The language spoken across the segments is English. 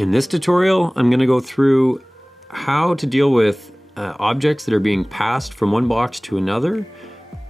In this tutorial, I'm gonna go through how to deal with uh, objects that are being passed from one box to another,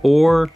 or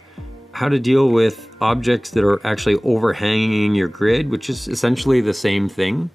how to deal with objects that are actually overhanging your grid, which is essentially the same thing.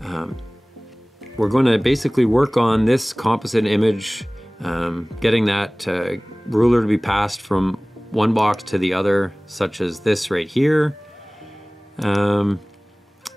Um, we're going to basically work on this composite image, um, getting that uh, ruler to be passed from one box to the other, such as this right here. Um,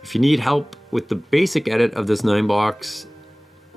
if you need help with the basic edit of this nine box,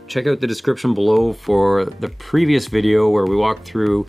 check out the description below for the previous video where we walked through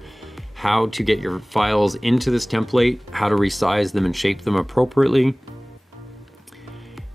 how to get your files into this template, how to resize them and shape them appropriately.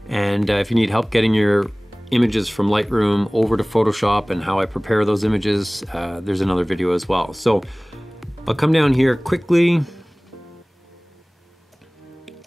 And uh, if you need help getting your images from Lightroom over to Photoshop and how I prepare those images, uh, there's another video as well. So I'll come down here quickly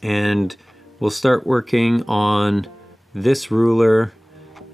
and we'll start working on this ruler.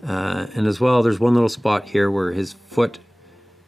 Uh, and as well, there's one little spot here where his foot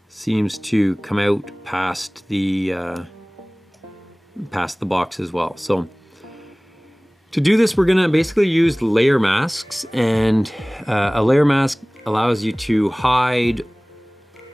seems to come out past the uh, past the box as well. So to do this, we're gonna basically use layer masks and uh, a layer mask allows you to hide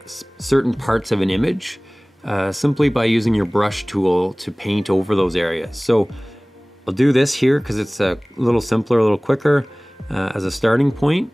certain parts of an image uh, simply by using your brush tool to paint over those areas. So I'll do this here because it's a little simpler, a little quicker uh, as a starting point.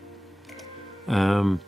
Um,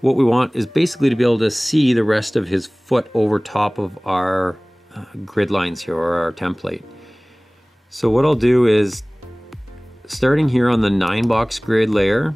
what we want is basically to be able to see the rest of his foot over top of our uh, grid lines here or our template. So what I'll do is starting here on the nine box grid layer,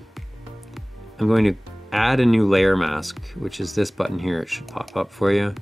I'm going to add a new layer mask, which is this button here. It should pop up for you.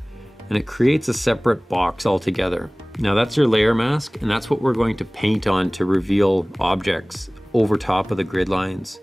And it creates a separate box altogether. Now that's your layer mask, and that's what we're going to paint on to reveal objects over top of the grid lines.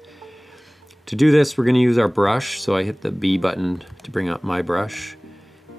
To do this, we're gonna use our brush. So I hit the B button to bring up my brush.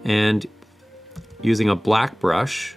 And using a black brush,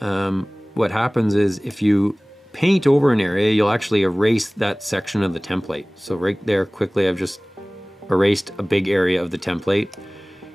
um, what happens is if you paint over an area, you'll actually erase that section of the template. So right there, quickly, I've just erased a big area of the template.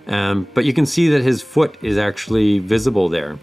Um, but you can see that his foot is actually visible there.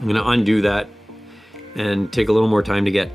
I'm gonna undo that and take a little more time to get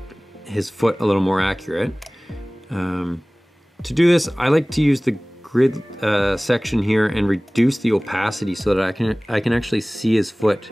his foot a little more accurate. Um, to do this, I like to use the grid uh, section here and reduce the opacity so that I can, I can actually see his foot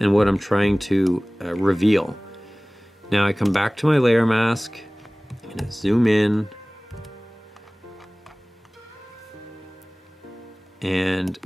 and what I'm trying to uh, reveal. Now I come back to my layer mask, I'm gonna zoom in, and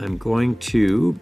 I'm going to,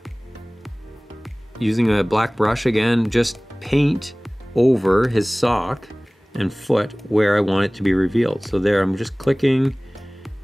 using a black brush again, just paint over his sock and foot where I want it to be revealed. So there I'm just clicking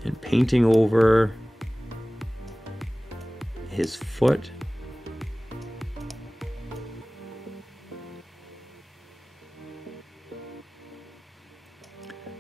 and painting over his foot.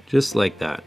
Just like that.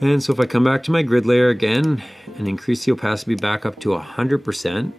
And so if I come back to my grid layer again and increase the opacity back up to 100%,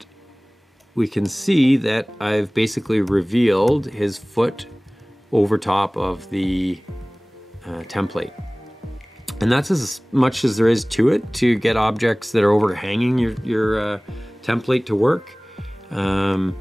we can see that I've basically revealed his foot over top of the uh, template. And that's as much as there is to it to get objects that are overhanging your, your uh, template to work. Um,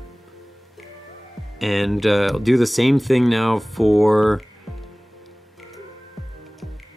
and uh, I'll do the same thing now for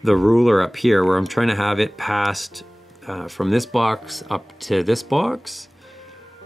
the ruler up here where I'm trying to have it passed uh, from this box up to this box.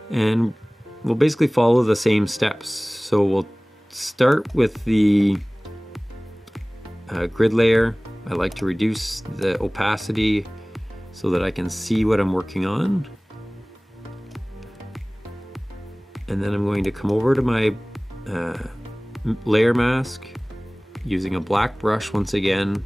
And we'll basically follow the same steps. So we'll start with the uh, grid layer. I like to reduce the opacity so that I can see what I'm working on. And then I'm going to come over to my uh, layer mask using a black brush once again.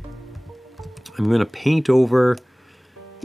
I'm going to paint over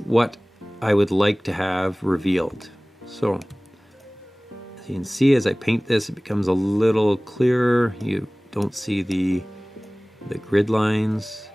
what I would like to have revealed. So you can see as I paint this, it becomes a little clearer. You don't see the, the grid lines.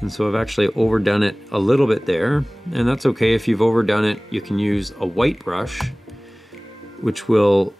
And so I've actually overdone it a little bit there, and that's okay. If you've overdone it, you can use a white brush, which will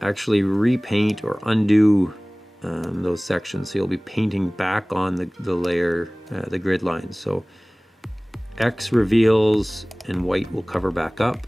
actually repaint or undo um, those sections. So you'll be painting back on the, the layer, uh, the grid lines. So X reveals and white will cover back up.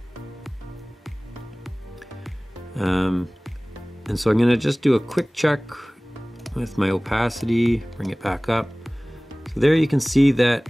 Um, and so I'm gonna just do a quick check with my opacity, bring it back up. So there you can see that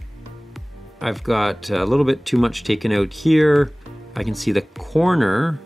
I've got a little bit too much taken out here. I can see the corner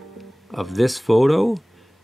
of this photo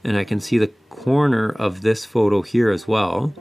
and I can see the corner of this photo here as well.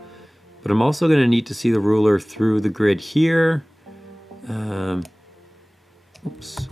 But I'm also going to need to see the ruler through the grid here. Um, oops.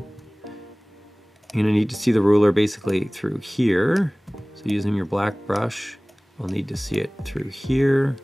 I'm to need to see the ruler basically through here. So using your black brush, I'll need to see it through here.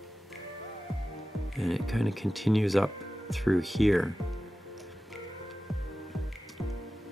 And it kind of continues up through here.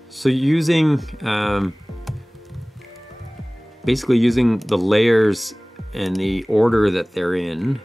So using um, basically using the layers and the order that they're in,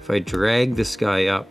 if I drag this guy up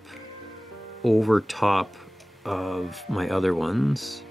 over top of my other ones,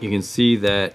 you can see that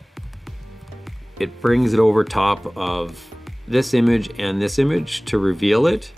it brings it over top of this image and this image to reveal it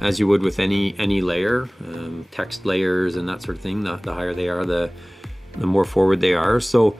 as you would with any any layer um, text layers and that sort of thing the, the higher they are the the more forward they are so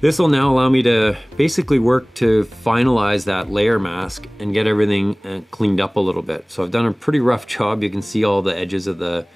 this will now allow me to basically work to finalize that layer mask and get everything uh, cleaned up a little bit. So I've done a pretty rough job. You can see all the edges of the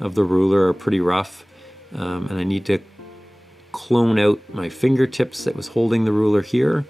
of the ruler are pretty rough. Um, and I need to clone out my fingertips that was holding the ruler here.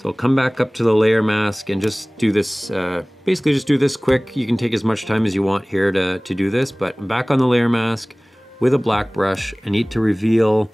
So I'll come back up to the layer mask and just do this, uh, basically just do this quick. You can take as much time as you want here to, to do this, but I'm back on the layer mask with a black brush. I need to reveal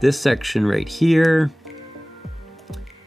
this section right here.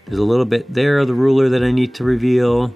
There's a little bit there of the ruler that I need to reveal,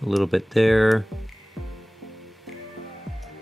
a little bit there.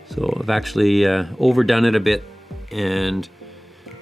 So I've actually uh, overdone it a bit and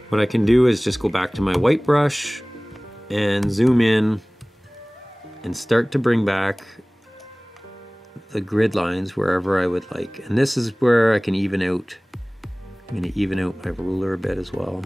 what I can do is just go back to my white brush and zoom in and start to bring back the grid lines wherever I would like. And this is where I can even out, I'm gonna even out my ruler a bit as well.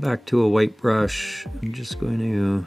Back to a white brush. I'm just going to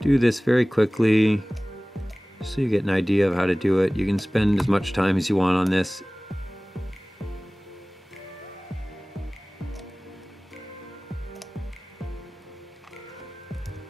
do this very quickly so you get an idea of how to do it. You can spend as much time as you want on this.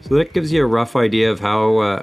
So that gives you a rough idea of how uh,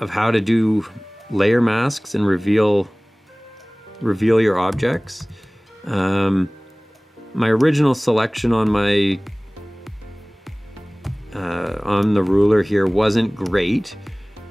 of how to do layer masks and reveal reveal your objects. Um, my original selection on my uh, on the ruler here wasn't great.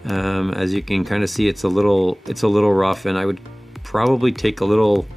Um, as you can kind of see, it's a little it's a little rough, and I would probably take a little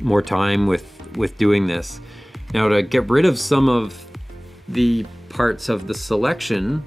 more time with with doing this. Now to get rid of some of the parts of the selection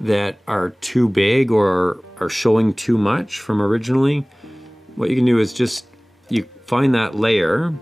that are too big or are showing too much from originally, what you can do is just you find that layer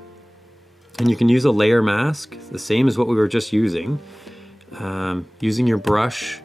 and you can use a layer mask, the same as what we were just using. Um, using your brush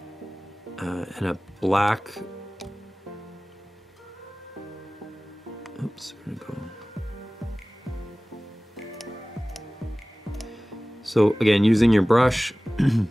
uh, and a black, oops, go? So again, using your brush and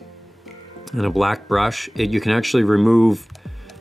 a black brush, it, you can actually remove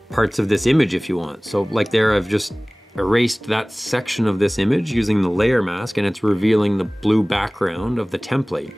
parts of this image if you want. So like there, I've just erased that section of this image using the layer mask and it's revealing the blue background of the template.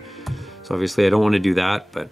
So obviously I don't want to do that, but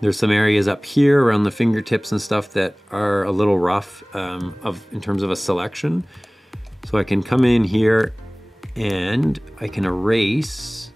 there's some areas up here around the fingertips and stuff that are a little rough um, of in terms of a selection. So I can come in here and I can erase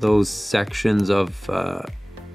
those sections of uh,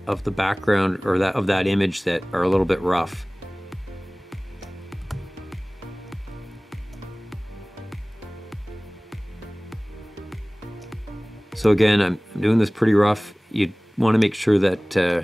of the background or that of that image that are a little bit rough. So again, I'm doing this pretty rough. You want to make sure that, uh,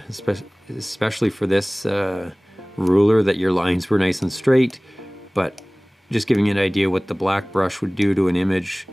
especially for this uh, ruler, that your lines were nice and straight, but just giving you an idea what the black brush would do to an image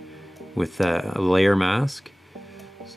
with a, a layer mask. So,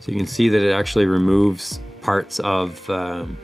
so you can see that it actually removes parts of um,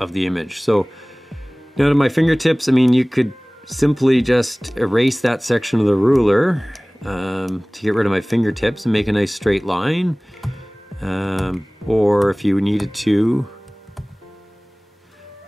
of the image. So now to my fingertips, I mean, you could simply just erase that section of the ruler um, to get rid of my fingertips and make a nice straight line. Um, or if you needed to,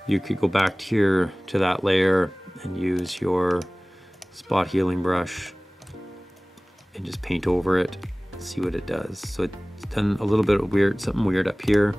you could go back here to that layer and use your spot healing brush and just paint over it see what it does so it's done a little bit of weird something weird up here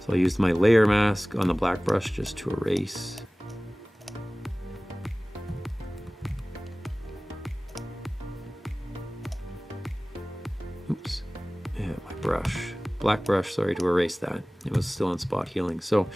so I'll use my layer mask on the black brush just to erase brush black brush sorry to erase that it was still in spot healing so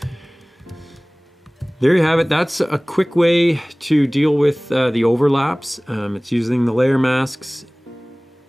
there you have it. That's a quick way to deal with uh, the overlaps. Um, it's using the layer masks.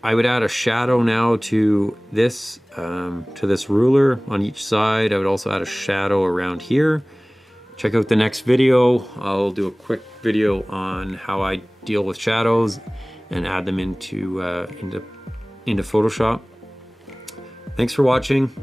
I would add a shadow now to this, um, to this ruler on each side. I would also add a shadow around here. Check out the next video. I'll do a quick video on how I deal with shadows and add them into, uh, into, into Photoshop. Thanks for watching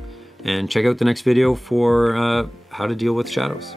and check out the next video for uh, how to deal with shadows.